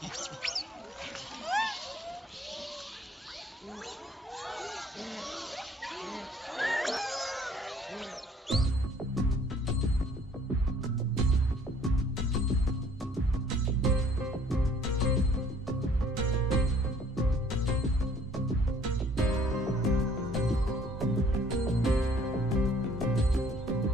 Yes,